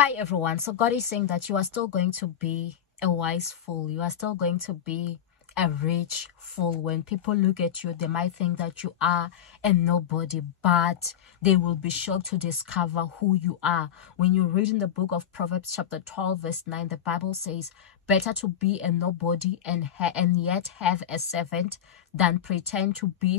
Hi, everyone. So, God is saying that you are still going to be a wise fool. You are still going to be a rich fool. When people look at you, they might think that you are a nobody, but they will be shocked to discover who you are. When you read in the book of Proverbs, chapter 12, verse 9, the Bible says, Better to be a nobody and, ha- and yet have a servant than pretend to be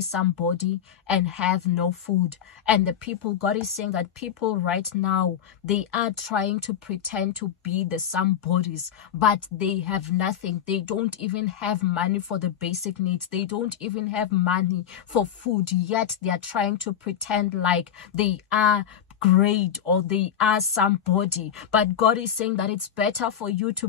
somebody and have no food. And the people, God is saying that people right now, they are trying to pretend to be the somebodies, but they have nothing. They don't even have money for the basic needs. They don't even have money for food, yet they are trying to pretend like they are great or they are somebody. But God is saying that it's better for you to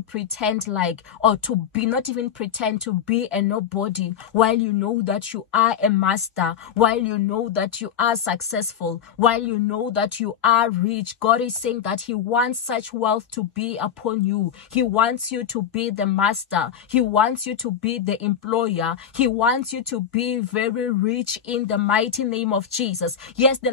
pretend like, or to be not even pretend to be a nobody while you know that you are a master, while you know that you are successful, while you know that you are rich. God is saying that He wants such wealth to be upon you. He wants you to be the master. He wants you to be the employer. He wants you to be very rich in the mighty name of Jesus. Yes, the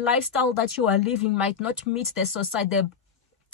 lifestyle that you are living might might not meet the society, the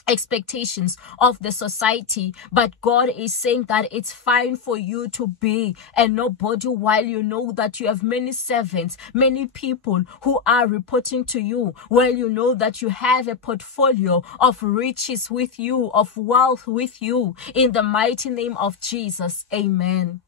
expectations of the society but god is saying that it's fine for you to be a nobody while you know that you have many servants many people who are reporting to you while you know that you have a portfolio of riches with you of wealth with you. In the mighty name of jesus amen